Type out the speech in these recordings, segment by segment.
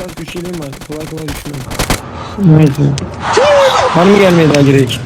şu an artık. Kolay kolay düşmüyorum. Neyse. Var mı gelmeye daha gerek?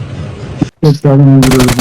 Çok sağlam öldürüyoruz.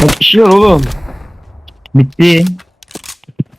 Kaç kişi var oğlum? Bitti.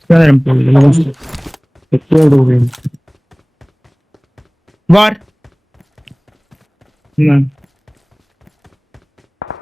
Sanırım. Bekle orada olayım. Var. Hı.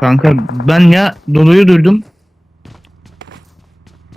Kanka ben ya Dolu'yu duydum.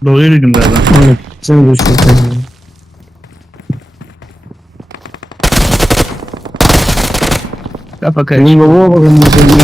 Dolu'yu duydum galiba. Aynen. Sen de Kafa karış. Benim babama bakın. sevgili.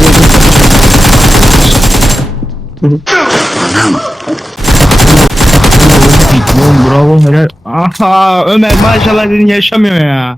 Oğlum bravo helal. Aha Ömer maşallah senin yaşamıyor ya.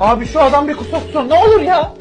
Abi şu adam bir kusursun ne olur ya.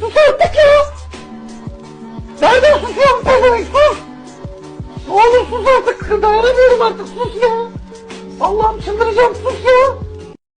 Sus artık ya. Nereden susuyorsun pezevenk sus. Ne olur sus artık dayanamıyorum artık sus ya. Allah'ım çıldıracağım sus ya.